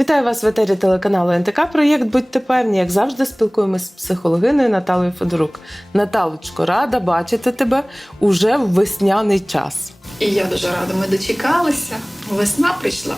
Вітаю вас в етері телеканалу НТК. Проєкт Будьте певні, як завжди, спілкуємось з психологиною Наталою Федорук. Наталочко, рада бачити тебе уже в весняний час. І я дуже рада. Ми дочекалися. Весна прийшла.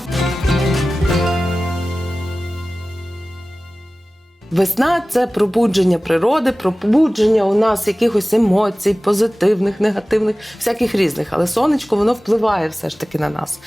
Весна це пробудження природи, пробудження у нас якихось емоцій, позитивних, негативних, всяких різних. Але сонечко воно впливає все ж таки на нас.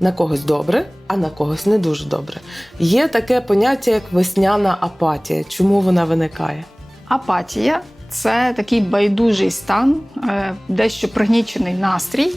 На когось добре, а на когось не дуже добре. Є таке поняття, як весняна апатія. Чому вона виникає? Апатія це такий байдужий стан, е, дещо пригнічений настрій.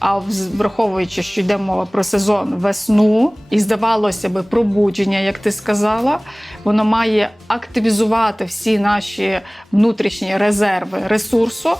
А враховуючи, що йде мова про сезон весну, і здавалося би, пробудження, як ти сказала, воно має активізувати всі наші внутрішні резерви ресурсу,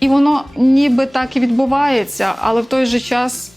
і воно ніби так і відбувається, але в той же час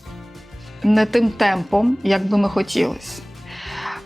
не тим темпом, як би ми хотілося.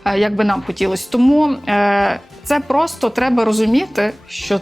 Е, Як би нам хотілося. Тому е, це просто треба розуміти, що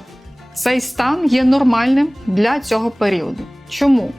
цей стан є нормальним для цього періоду. Чому?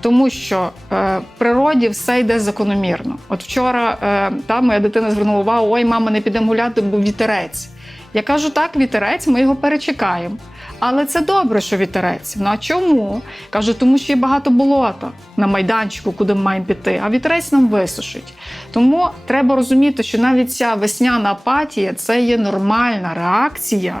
Тому що е, в природі все йде закономірно. От вчора е, та моя дитина звернула увагу: ой, мама, не підемо гуляти, бо вітерець. Я кажу, так, вітерець, ми його перечекаємо. Але це добре, що вітерець. Ну а чому? Кажу, тому що є багато болота на майданчику, куди ми маємо піти, а вітерець нам висушить. Тому треба розуміти, що навіть ця весняна апатія це є нормальна реакція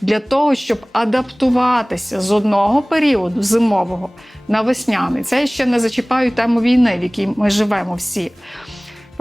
для того, щоб адаптуватися з одного періоду зимового на весняний. Це ще не зачіпаю тему війни, в якій ми живемо всі.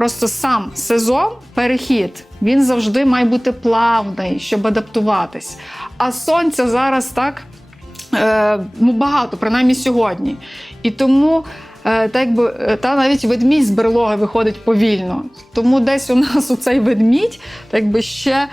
Просто сам сезон, перехід, він завжди має бути плавний, щоб адаптуватись. А сонця зараз так е, ну, багато, принаймні сьогодні. І тому. е, Так якби е, та навіть ведмідь з берлоги виходить повільно. Тому десь у нас у цей ведмідь так би ще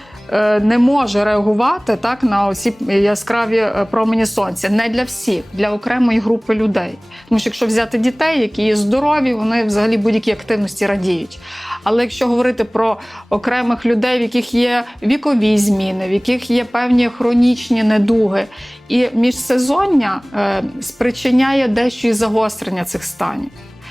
не може реагувати так на оці яскраві е, промені сонця. Не для всіх, для окремої групи людей. Тому що якщо взяти дітей, які є здорові, вони взагалі будь-які активності радіють. Але якщо говорити про окремих людей, в яких є вікові зміни, в яких є певні хронічні недуги, і міжсезоння е, спричиняє дещо і загострення цих станів.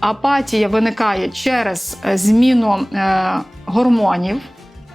Апатія виникає через е, зміну е, гормонів.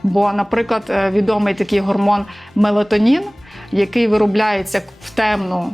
Бо, наприклад, е, відомий такий гормон мелатонін, який виробляється в темну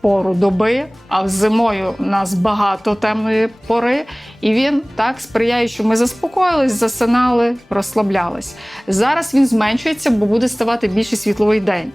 пору доби, а зимою у нас багато темної пори, і він так сприяє, що ми заспокоїлись, засинали, розслаблялись. Зараз він зменшується, бо буде ставати більший світловий день.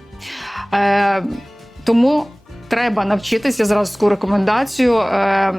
Е, тому треба навчитися зразу таку рекомендацію. Е,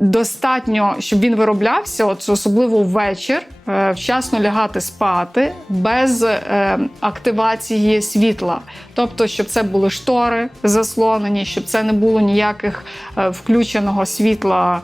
Достатньо, щоб він вироблявся, от особливо ввечір, е, вчасно лягати спати без е, активації світла. Тобто, щоб це були штори заслонені, щоб це не було ніяких е, включеного світла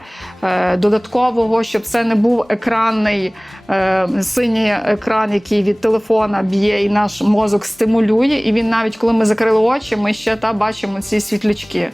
додаткового, щоб це не був екранний синій екран, який від телефона б'є, і наш мозок стимулює. І він навіть коли ми закрили очі, ми ще та бачимо ці світлячки.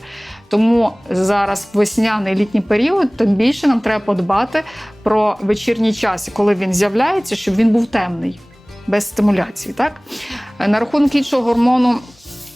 Тому зараз весняний літній період, тим більше нам треба подбати про вечірній час, коли він з'являється, щоб він був темний, без стимуляції. Так? На рахунок іншого гормону.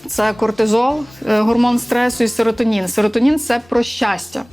Це кортизол, е, гормон стресу і серотонін. Серотонін це про щастя.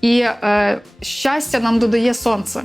І е, щастя нам додає сонце,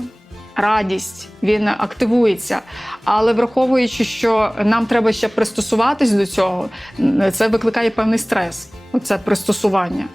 радість, він активується. Але враховуючи, що нам треба ще пристосуватись до цього, це викликає певний стрес, оце пристосування.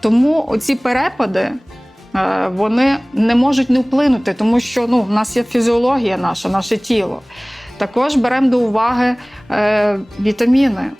Тому оці перепади. е, Вони не можуть не вплинути, тому що ну, в нас є фізіологія наша, наше тіло. Також беремо до уваги е, вітаміни.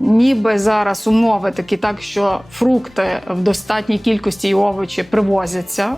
Ніби зараз умови такі, так що фрукти в достатній кількості і овочі привозяться,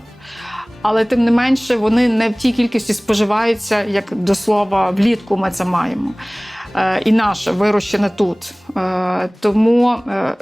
але тим не менше вони не в тій кількості споживаються, як до слова, влітку ми це маємо. Е, і наше вирощене тут. Е, тому, е,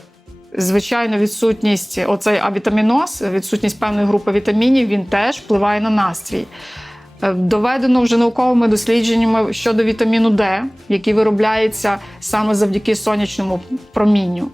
звичайно, відсутність оцей авітаміноз, відсутність певної групи вітамінів, він теж впливає на настрій. Доведено вже науковими дослідженнями щодо вітаміну Д, який виробляється саме завдяки сонячному промінню.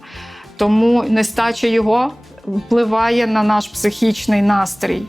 Тому нестача його впливає на наш психічний настрій,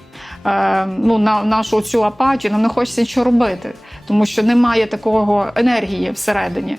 ну, на нашу цю апатію. Нам не хочеться нічого робити, тому що немає такого енергії всередині.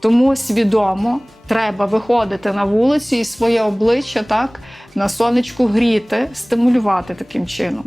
Тому свідомо треба виходити на вулицю і своє обличчя так на сонечку гріти, стимулювати таким чином.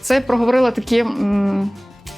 це проговорила такі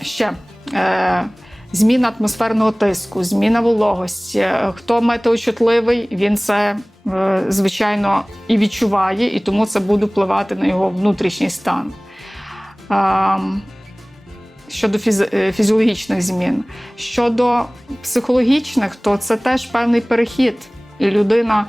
ще. Е, Зміна атмосферного тиску, зміна вологості. Е, Хто метеочутливий, він це е, звичайно і відчуває, і тому це буде впливати на його внутрішній стан. Щодо фіз- е, фізіологічних змін. Щодо психологічних, то це теж певний перехід. І людина,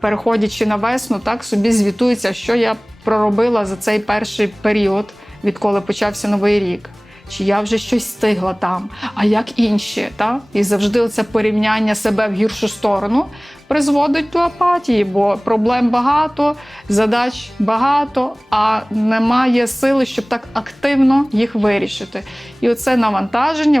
переходячи на весну, так собі звітується, що я проробила за цей перший період, відколи почався новий рік. Чи я вже щось стигла там, а як інші, так? І завжди це порівняння себе в гіршу сторону призводить до апатії, бо проблем багато, задач багато, а немає сили, щоб так активно їх вирішити. І оце навантаження,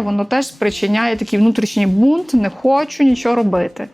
воно теж спричиняє такий внутрішній бунт, не хочу нічого робити.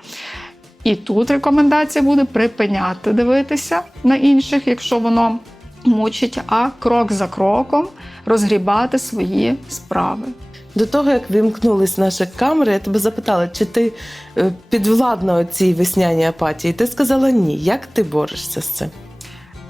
І тут рекомендація буде припиняти дивитися на інших, якщо воно мучить, а крок за кроком розгрібати свої справи. До того, як вимкнулись наші камери, я тебе запитала, чи ти е, підвладна цій весняній апатії? Ти сказала ні. Як ти борешся з цим?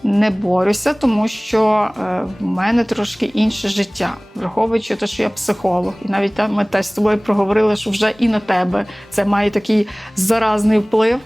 Не борюся, тому що е, в мене трошки інше життя, враховуючи те, що я психолог, і навіть там ми теж з тобою проговорили, що вже і на тебе це має такий заразний вплив.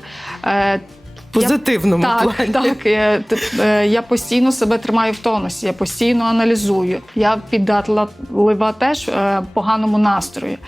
Позитивному я, плані. так. так. т- е, Я постійно себе тримаю в тонусі, я постійно аналізую. Я піддатлива теж е, поганому настрою.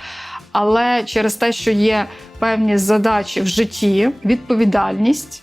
Але через те, що є певні задачі в житті, відповідальність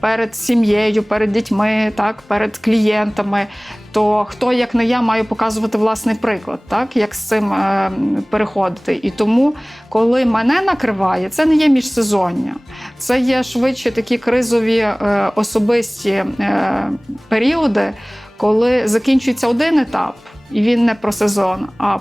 перед сім'єю, перед дітьми, так, перед клієнтами, то хто, як не я, маю показувати власний приклад, так, як з цим е, переходити. І тому, коли мене накриває, це не є міжсезоння. Це є швидше такі кризові е, особисті е, періоди, коли закінчується один етап, і він не про сезон, а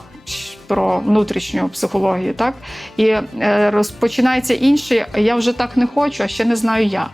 про внутрішню психологію. Так? І е, розпочинається інший, я вже так не хочу, а ще не знаю як.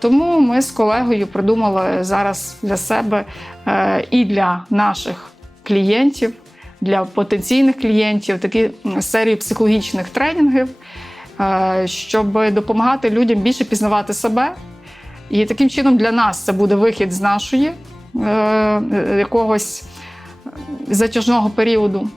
Тому ми з колегою придумали зараз для себе е, і для наших клієнтів, для потенційних клієнтів такі м, серію психологічних тренінгів, е, щоб допомагати людям більше пізнавати себе. І таким чином для нас це буде вихід з нашої е, якогось затяжного періоду.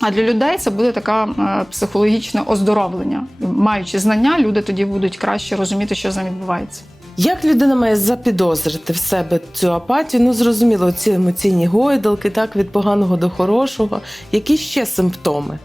А для людей це буде таке психологічне оздоровлення. Маючи знання, люди тоді будуть краще розуміти, що з ним відбувається. Як людина має запідозрити в себе цю апатію? Ну, зрозуміло, ці емоційні гойдалки, так, від поганого до хорошого. Які ще симптоми?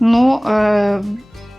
Ну, е,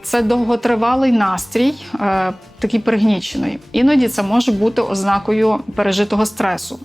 це довготривалий настрій, е, такий пригнічений. Іноді це може бути ознакою пережитого стресу.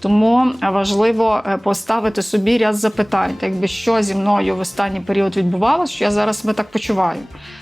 Тому важливо е, поставити собі ряд запитань, якби що зі мною в останній період відбувалося, що я зараз себе так почуваю.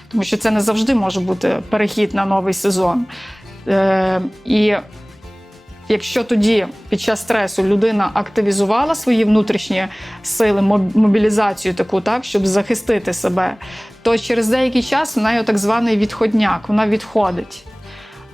Тому що це не завжди може бути перехід на новий сезон. Е, і якщо тоді під час стресу людина активізувала свої внутрішні сили, моб- мобілізацію таку, так, щоб захистити себе, то через деякий час в неї так званий відходняк, вона відходить.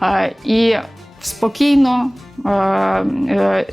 Е, І спокійно е,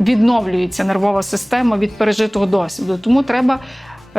відновлюється нервова система від пережитого досвіду. Тому треба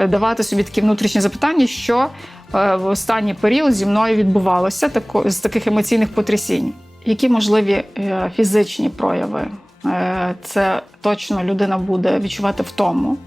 давати собі такі внутрішні запитання, що в останній період зі мною відбувалося з таких емоційних потрясінь. Які можливі е, фізичні прояви? Е, Це точно людина буде відчувати втому,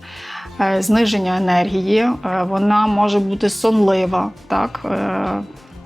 е, зниження енергії, вона може бути сонлива, так?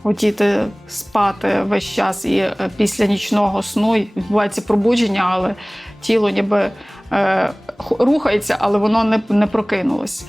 хотіти спати весь час і після нічного сну відбувається пробудження, але тіло ніби рухається, але воно не, не прокинулось.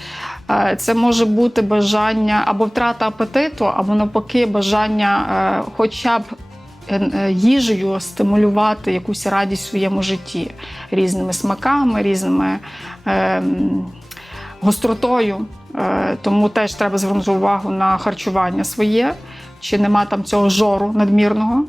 Це може бути бажання або втрата апетиту, або навпаки, бажання хоча б їжею стимулювати якусь радість в своєму житті різними смаками, різними е, гостротою. Е, Тому теж треба звернути увагу на харчування своє, чи нема там цього жору надмірного.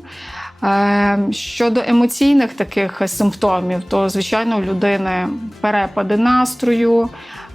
Е, Щодо емоційних таких симптомів, то звичайно у людини перепади настрою,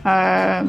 е,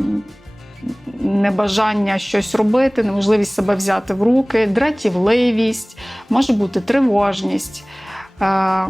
небажання щось робити, неможливість себе взяти в руки, дратівливість, може бути тривожність. Е,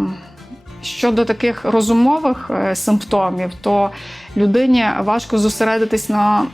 Щодо таких розумових е, симптомів, то людині важко зосередитись на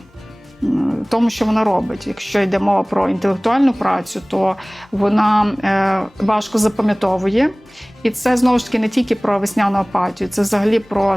тому, що вона робить. Якщо йде мова про інтелектуальну працю, то вона е, важко запам'ятовує. І це знову ж таки не тільки про весняну апатію, це взагалі про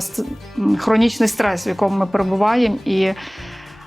хронічний стрес, в якому ми перебуваємо, і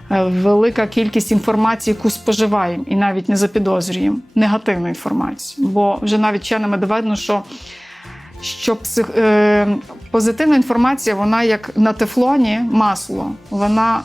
велика кількість інформації, яку споживаємо, і навіть не запідозрюємо негативну інформацію. Бо вже навіть вченими доведено, що що псих, е, позитивна інформація, вона як на тефлоні масло, вона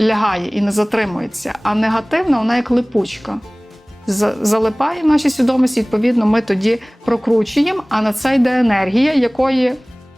лягає і не затримується. А негативна, вона як липучка. Залипає в нашій свідомості, відповідно, ми тоді прокручуємо, а на це йде енергія, якої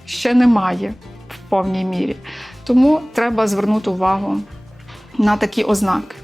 ще немає в повній мірі. Тому треба звернути увагу на такі ознаки.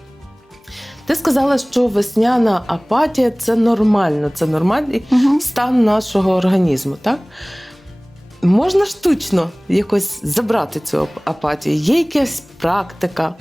Ти сказала, що весняна апатія це нормально, це нормальний Угу. стан нашого організму, так? Можна штучно якось забрати цю апатію? Є якась практика?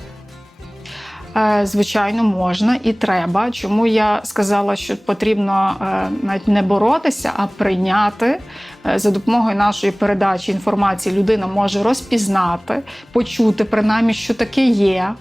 Е, Звичайно, можна і треба. Чому я сказала, що потрібно е, навіть не боротися, а прийняти Е, за допомогою нашої передачі інформації. Людина може розпізнати, почути, принаймні, що таке є.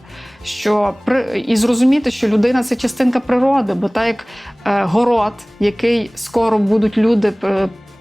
Що і зрозуміти, що людина це частинка природи, бо так як город, який скоро будуть люди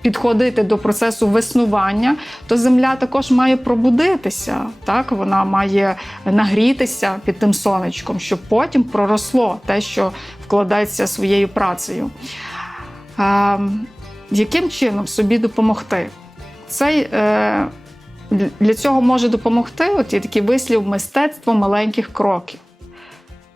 підходити до процесу веснування, то земля також має пробудитися. Так вона має нагрітися під тим сонечком, щоб потім проросло те, що вкладається своєю працею. А, яким чином собі допомогти? Цей, е, для цього може допомогти от є такий вислів мистецтво маленьких кроків.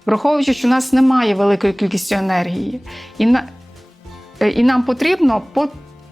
Враховуючи, що у нас немає великої кількості енергії, і, на, е, і нам потрібно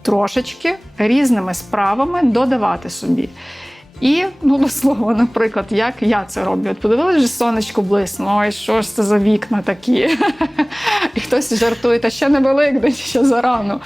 потрошечки різними справами додавати собі. І, ну, до слова, наприклад, як я це роблю. От подивилися, що сонечко блиснуло, ой, що ж це за вікна такі? І хтось жартує, та ще не великдень, ще зарано.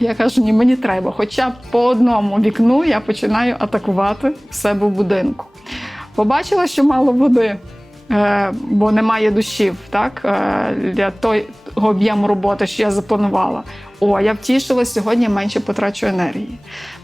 Я кажу, ні, мені треба. Хоча б по одному вікну я починаю атакувати в себе в будинку. Побачила, що мало води, е, бо немає душів, так? е, Для того об'єму роботи, що я запланувала. О, я втішила, сьогодні менше потрачу енергії.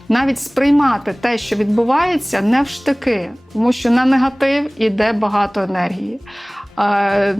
Навіть сприймати те, що відбувається, не в штики, тому що на негатив іде багато енергії. Е,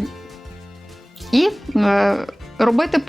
і е, робити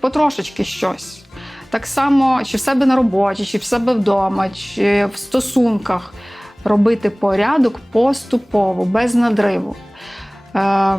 потрошечки щось. Так само, чи в себе на роботі, чи в себе вдома, чи в стосунках робити порядок поступово, без надриву. Е,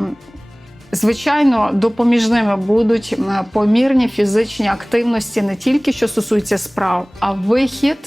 Звичайно, допоміжними будуть помірні фізичні активності не тільки що стосуються справ, а вихід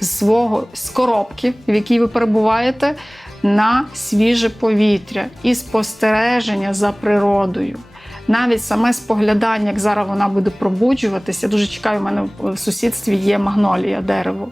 з свого з коробки, в якій ви перебуваєте, на свіже повітря і спостереження за природою. Навіть саме споглядання, як зараз вона буде пробуджуватися. Я дуже чекаю, у мене в сусідстві є магнолія дерево.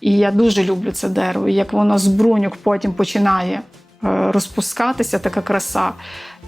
І я дуже люблю це дерево. Як воно з бруньок потім починає е, розпускатися, така краса,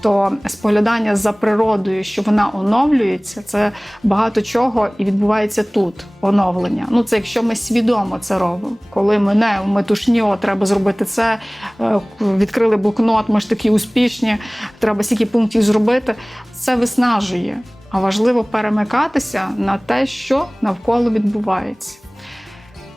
то споглядання за природою, що вона оновлюється, це багато чого і відбувається тут оновлення. Ну це якщо ми свідомо це робимо. Коли ми не в метушні, «О, треба зробити це, е, відкрили блокнот, ми ж такі успішні, треба стільки пунктів зробити. Це виснажує. А важливо перемикатися на те, що навколо відбувається.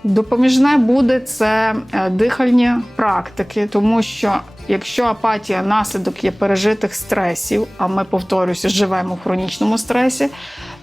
Допоміжне буде це е, дихальні практики, тому що якщо апатія наслідок є пережитих стресів, а ми повторюся, живемо в хронічному стресі,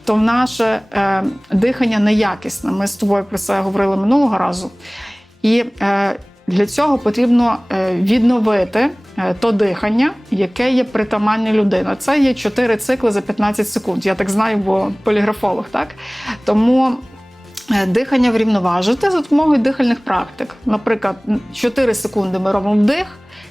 то наше е, дихання неякісне. Ми з тобою про це говорили минулого разу. І е, для цього потрібно е, відновити е, то дихання, яке є притаманне людини. Це є 4 цикли за 15 секунд. Я так знаю, бо поліграфолог, так? Тому дихання врівноважити за допомогою дихальних практик. Наприклад, 4 секунди ми робимо вдих,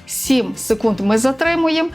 7 секунд ми затримуємо,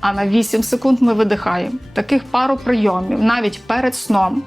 а на 8 секунд ми видихаємо. Таких пару прийомів навіть перед сном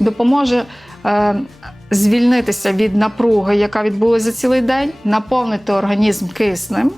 допоможе е, звільнитися від напруги, яка відбулася за цілий день, наповнити організм киснем,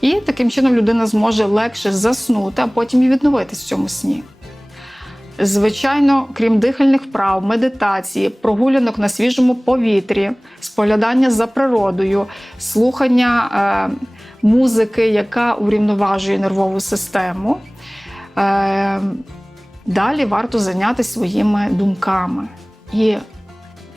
і таким чином людина зможе легше заснути, а потім і відновитись в цьому сні. Звичайно, крім дихальних вправ, медитації, прогулянок на свіжому повітрі, споглядання за природою, слухання е, музики, яка урівноважує нервову систему. Е, далі варто зайнятися своїми думками і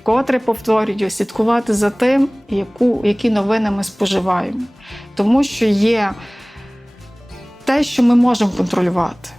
вкотре повторюю, слідкувати за тим, яку, які новини ми споживаємо. Тому що є те, що ми можемо контролювати.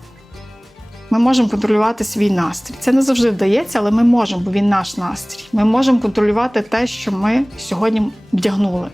Ми можемо контролювати свій настрій. Це не завжди вдається, але ми можемо, бо він наш настрій. Ми можемо контролювати те, що ми сьогодні вдягнули.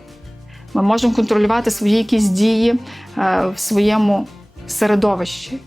Ми можемо контролювати свої якісь дії е, в своєму середовищі.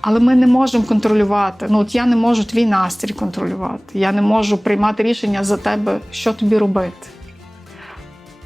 Але ми не можемо контролювати. Ну, от я не можу твій настрій контролювати. Я не можу приймати рішення за тебе, що тобі робити.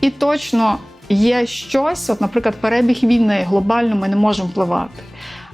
І точно є щось, от, наприклад, перебіг війни глобально ми не можемо впливати.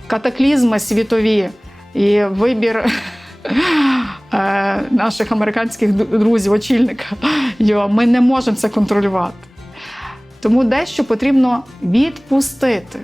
Катаклізми світові і вибір е, наших американських друзів, очільника, ми не можемо це контролювати. Тому дещо потрібно відпустити.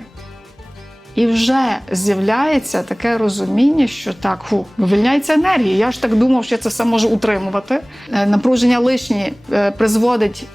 І вже з'являється таке розуміння, що так, фу, вивільняється енергія. Я ж так думав, що я це все можу утримувати. Е, Напруження лишнє е, призводить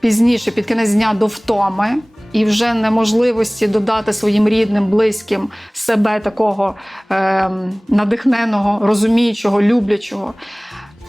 пізніше під кінець дня до втоми. І вже неможливості додати своїм рідним, близьким себе такого е, надихненого, розуміючого, люблячого.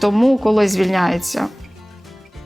Тому, коли звільняється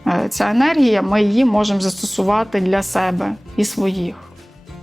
е, ця енергія, ми її можемо застосувати для себе і своїх.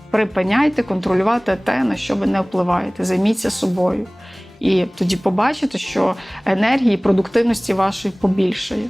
Припиняйте контролювати те, на що ви не впливаєте. Займіться собою. І тоді побачите, що енергії, продуктивності вашої побільшає.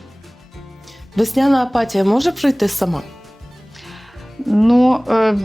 Весняна апатія може прийти сама? Ну е,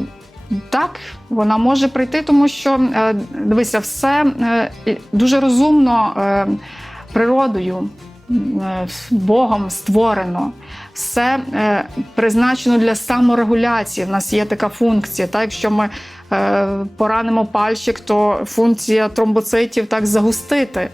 так, вона може прийти, тому що е, дивися, все е, дуже розумно природою, Богом створено. Все призначено для саморегуляції. В нас є така функція. Так, якщо ми поранимо пальчик, то функція тромбоцитів так загустити.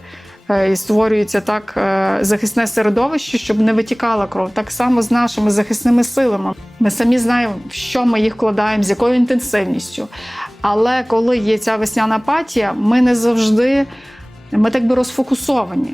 Е, І створюється так е, захисне середовище, щоб не витікала кров. Так само з нашими захисними силами. Ми самі знаємо, в що ми їх вкладаємо, з якою інтенсивністю. Але коли є ця весняна апатія, ми не завжди ми так би розфокусовані.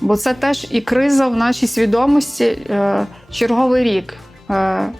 Бо це теж і криза в нашій свідомості е, черговий рік.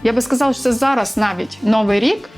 Я би сказала, що це зараз навіть новий рік,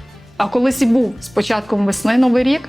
а колись і був з початком весни новий рік.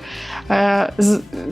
Е,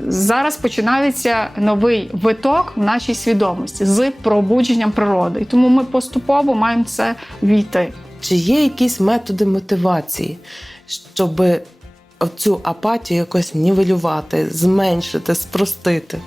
зараз починається новий виток в нашій свідомості з пробудженням природи. І тому ми поступово маємо це війти. Чи є якісь методи мотивації, щоб цю апатію якось нівелювати, зменшити, спростити?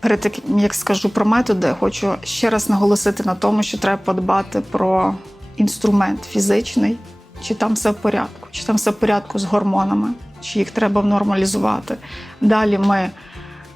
Перед таким, як скажу про методи, хочу ще раз наголосити на тому, що треба подбати про інструмент фізичний, чи там все в порядку, чи там все в порядку з гормонами, чи їх треба нормалізувати. Далі ми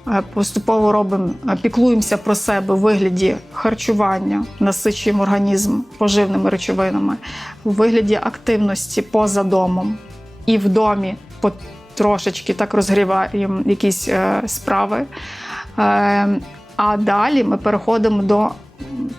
е, поступово робимо, е, піклуємося про себе у вигляді харчування, насичуємо організм поживними речовинами, у вигляді активності поза домом і в домі потрошечки так розгріваємо якісь е, справи. А далі ми переходимо до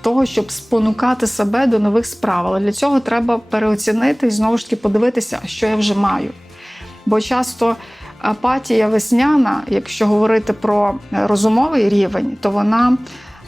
того, щоб спонукати себе до нових справ. Але для цього треба переоцінити і знову ж таки подивитися, що я вже маю. Бо часто апатія весняна, якщо говорити про е, розумовий рівень, то вона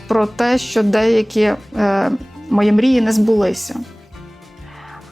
про те, що деякі е, мої мрії не збулися.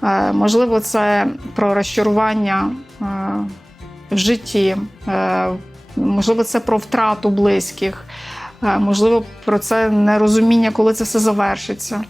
Е, можливо, це про розчарування в житті, можливо, це про втрату близьких, можливо, про це нерозуміння, коли це все завершиться,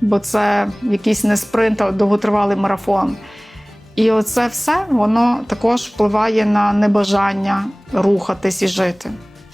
бо це якийсь не спринт, а довготривалий марафон. І оце все воно також впливає на небажання рухатись і жити.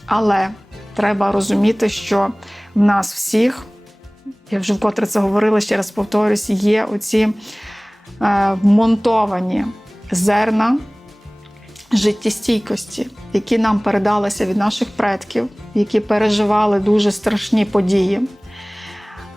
Але треба розуміти, що в нас всіх, я вже вкотре це говорила, ще раз повторюсь, є оці е, вмонтовані зерна життєстійкості, які нам передалися від наших предків, які переживали дуже страшні події.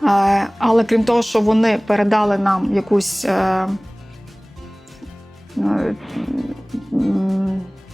Е, Але крім того, що вони передали нам якусь, е, е,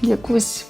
якусь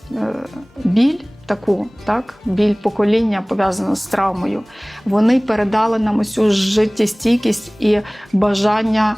біль, таку, так, біль покоління пов'язану з травмою, вони передали нам усю життєстійкість і бажання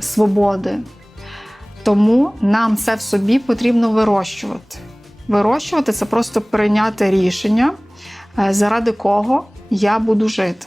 свободи. Тому нам це в собі потрібно вирощувати. Вирощувати це просто прийняти рішення, е, заради кого я буду жити.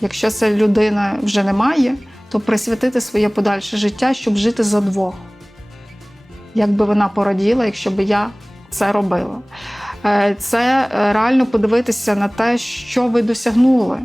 Якщо це людина вже не має, то присвятити своє подальше життя, щоб жити за двох. Як би вона пораділа, якщо б я це робила. Е, Це е, реально подивитися на те, що ви досягнули.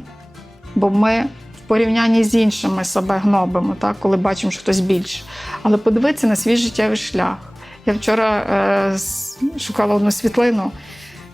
Бо ми порівнянні з іншими себе гнобимо, так, коли бачимо, що хтось більше. Але подивитися на свій життєвий шлях. Я вчора е, шукала одну світлину,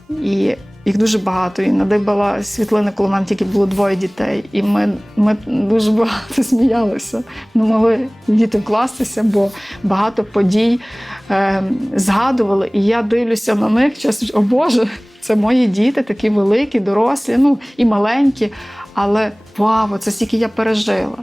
і їх дуже багато. І надибала світлини, коли мене тільки було двоє дітей. І ми, ми дуже багато сміялися. Не могли діти вкластися, бо багато подій е, згадували. І я дивлюся на них, чесно, о Боже, це мої діти, такі великі, дорослі, ну і маленькі. Але вау, це стільки я пережила.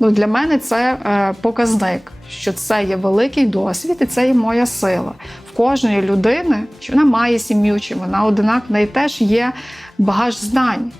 Ну, для мене це е, показник, що це є великий досвід, і це є моя сила. В кожної людини, чи вона має сім'ю, чи вона одинак, в неї теж є багаж знань.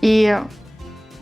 І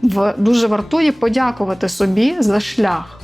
в, дуже вартує подякувати собі за шлях,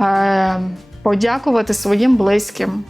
е, подякувати своїм близьким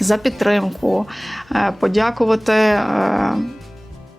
за підтримку, е, подякувати. Е,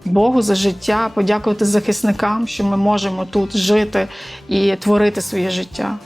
Богу за життя, подякувати захисникам, що ми можемо тут жити і творити своє життя.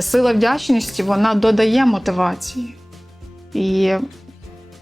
Сила вдячності вона додає мотивації. І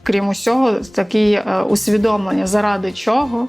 крім усього, таке усвідомлення, заради чого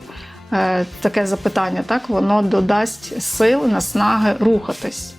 е, таке запитання, так, воно додасть сил, наснаги рухатись.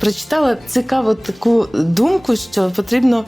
Прочитала цікаву таку думку, що потрібно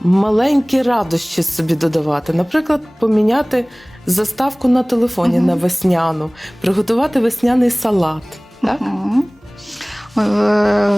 маленькі радощі собі додавати. Наприклад, поміняти заставку на телефоні на весняну, приготувати весняний салат. Так? Е,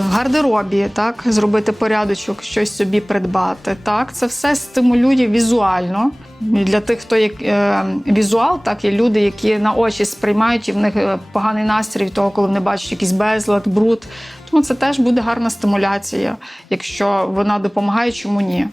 В гардеробі, так, зробити порядочок, щось собі придбати. Так, це все стимулює візуально. Для тих, хто є е, візуал, так є люди, які на очі сприймають і в них е, поганий настрій того, коли вони бачать якийсь безлад, бруд. Тому це теж буде гарна стимуляція, якщо вона допомагає, чому ні.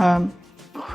Е,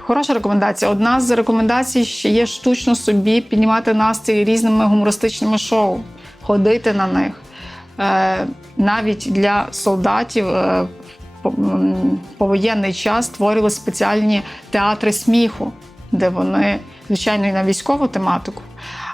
Хороша рекомендація. Одна з рекомендацій ще є штучно собі піднімати настрій різними гумористичними шоу, ходити на них. Е, Навіть для солдатів е, повоєнний час створювали спеціальні театри сміху, де вони, звичайно, і на військову тематику,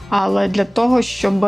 але для того, щоб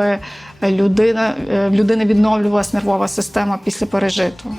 людина, е, в людини відновлювалася нервова система після пережитого.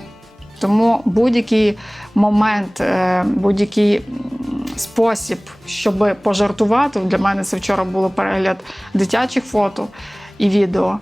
Тому будь-який момент, е, будь-який спосіб, щоб пожартувати, для мене це вчора було перегляд дитячих фото і відео.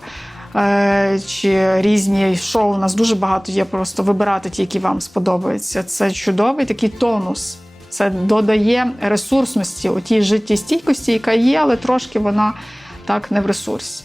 е, Чи різні шоу у нас дуже багато є, просто вибирати ті, які вам сподобаються. Це чудовий такий тонус. Це додає ресурсності, отій життєстійкості, яка є, але трошки вона так не в ресурсі.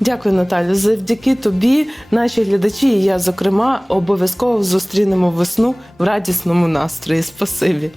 Дякую, Наталю. Завдяки тобі, наші глядачі, і я, зокрема, обов'язково зустрінемо весну в радісному настрої. Спасибі.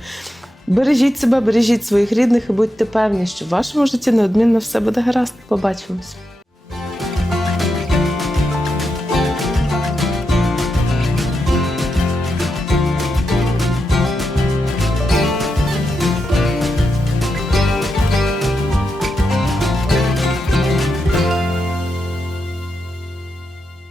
Бережіть себе, бережіть своїх рідних і будьте певні, що в вашому житті неодмінно все буде гаразд. Побачимось.